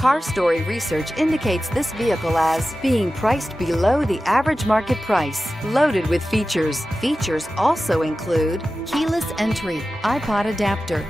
Car Story research indicates this vehicle as being priced below the average market price, loaded with features. Features also include keyless entry, iPod adapter,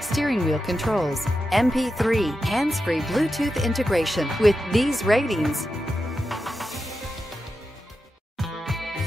steering wheel controls, MP3, hands-free Bluetooth integration. With these ratings,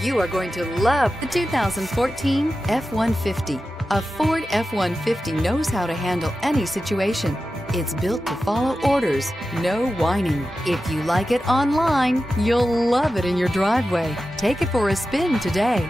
you are going to love the 2014 F-150. A Ford F-150 knows how to handle any situation. It's built to follow orders, no whining. If you like it online, you'll love it in your driveway. Take it for a spin today.